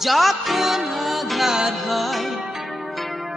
যখন আধার হয়,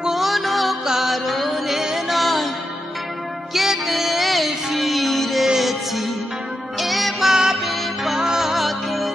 কোনো কারণে নয়, কেটে ফিরেছি। এভাবে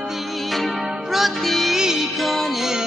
দিন প্রতিক্ষণে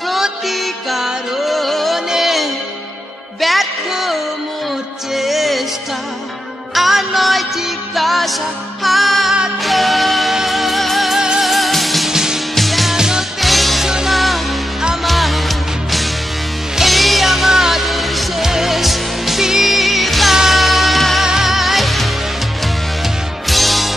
প্রতিকারণে ব্যর্থ মোর চেষ্টা। আর নয়, জিজ্ঞাসা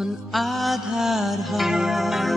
on had Heart.